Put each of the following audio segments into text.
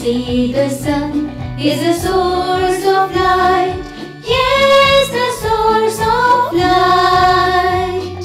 see the sun is a source of light. Yes, the source of light.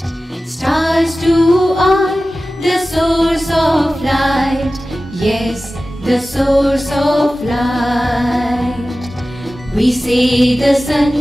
Stars too are the source of light. Yes, the source of light. We see the sun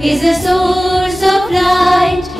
is a source of light.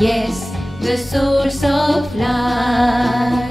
Yes, the source of light.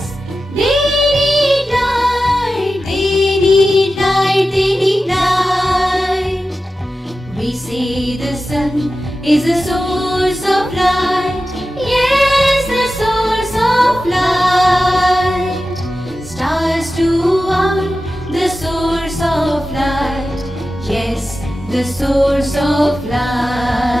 Source of light.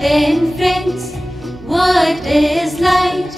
Then, friends, what is light?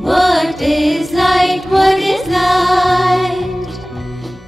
What is light? What is light?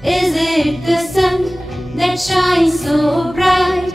Is it the sun that shines so bright?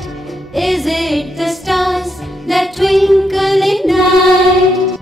Is it the stars that twinkle at night?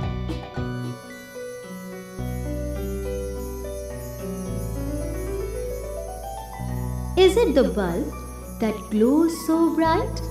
Is it the bulb that glows so bright?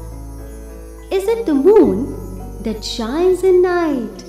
Is it the moon that shines in night?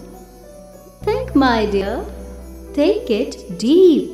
Think, my dear, take it deep.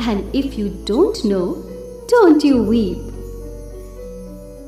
And if you don't know, don't you weep.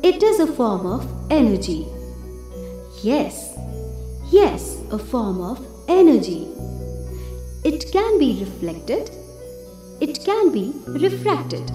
It is a form of energy. Yes, yes, a form of energy. It can be reflected, it can be refracted.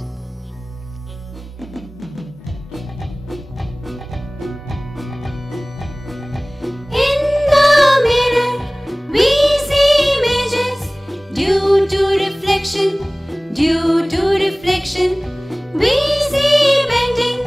Reflection, due to reflection. We see bending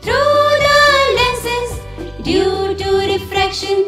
through the lenses due to refraction,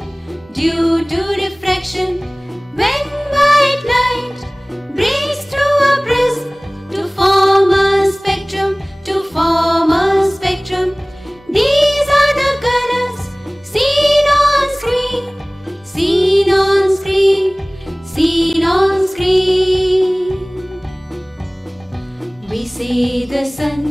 due to refraction.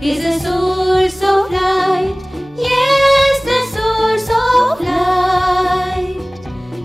Is a source of light. Yes, the source of light.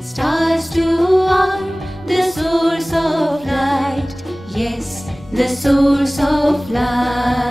Stars too are the source of light. Yes, the source of light.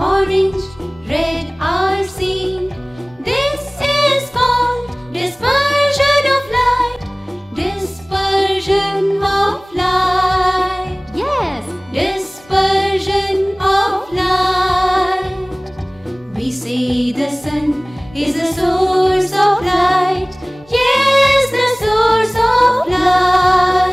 orange, red, orange.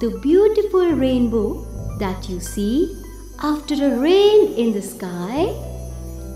The beautiful rainbow that you see after a rain in the sky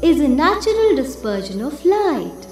is a natural dispersion of light.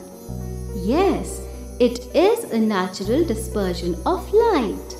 Yes, it is a natural dispersion of light.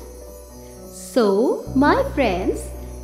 So, my friends,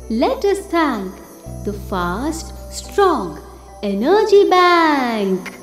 let us thank the fast, strong energy bank.